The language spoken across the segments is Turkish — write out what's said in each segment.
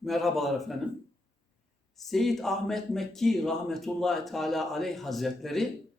Merhabalar efendim. Seyyid Ahmet Mekki rahmetullahi teala aleyh hazretleri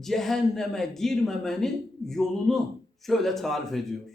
cehenneme girmemenin yolunu şöyle tarif ediyor.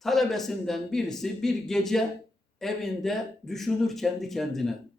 Talebesinden birisi bir gece evinde düşünür kendi kendine.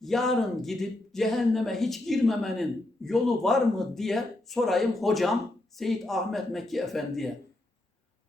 Yarın gidip cehenneme hiç girmemenin yolu var mı diye sorayım hocam Seyyid Ahmet Mekki Efendi'ye.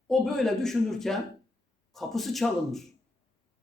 O böyle düşünürken kapısı çalınır.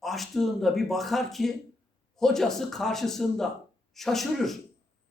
Açtığında bir bakar ki hocası karşısında şaşırır.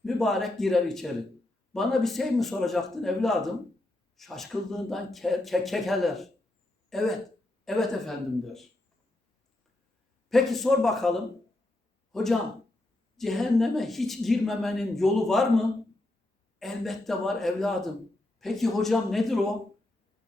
Mübarek girer içeri. Bana bir şey mi soracaktın evladım? Şaşkınlığından ke- ke- kekeler. Evet, evet efendim der. Peki sor bakalım. Hocam, cehenneme hiç girmemenin yolu var mı? Elbette var evladım. Peki hocam nedir o?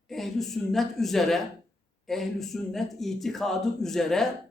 Ehli sünnet üzere, ehli sünnet itikadı üzere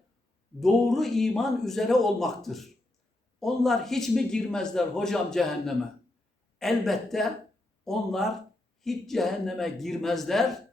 doğru iman üzere olmaktır. Onlar hiç mi girmezler hocam cehenneme? Elbette onlar hiç cehenneme girmezler.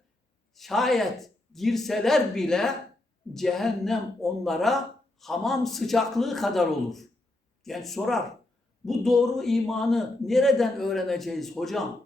Şayet girseler bile cehennem onlara hamam sıcaklığı kadar olur. Genç sorar. Bu doğru imanı nereden öğreneceğiz hocam?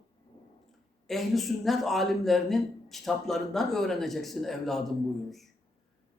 Ehli sünnet alimlerinin kitaplarından öğreneceksin evladım buyurur.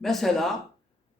Mesela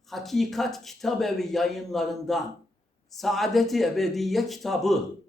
Hakikat Kitabevi yayınlarından Saadeti Ebediye kitabı,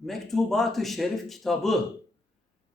Mektubat-ı Şerif kitabı,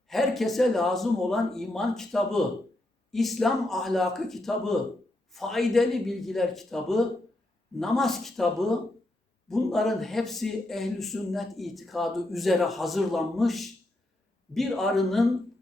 herkese lazım olan iman kitabı, İslam ahlakı kitabı, faydalı bilgiler kitabı, namaz kitabı, bunların hepsi ehli sünnet itikadı üzere hazırlanmış bir arının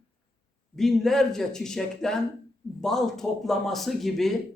binlerce çiçekten bal toplaması gibi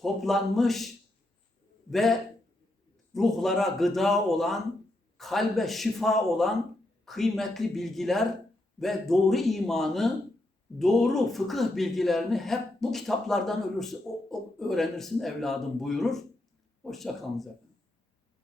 toplanmış ve ruhlara gıda olan, kalbe şifa olan kıymetli bilgiler ve doğru imanı, doğru fıkıh bilgilerini hep bu kitaplardan ölürsün, öğrenirsin evladım buyurur. Hoşça kalın efendim.